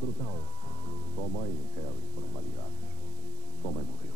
brutal. Sua mãe e Harry foram baleados. Sua mãe morreu.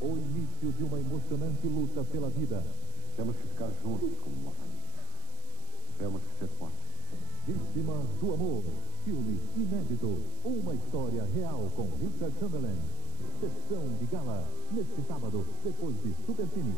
O início de uma emocionante luta pela vida. Temos que ficar juntos como uma família. Temos que ser fortes. Vítimas do Amor. Filme inédito. Uma história real com Richard Chamberlain. Sessão de gala. Neste sábado, depois de Supercine.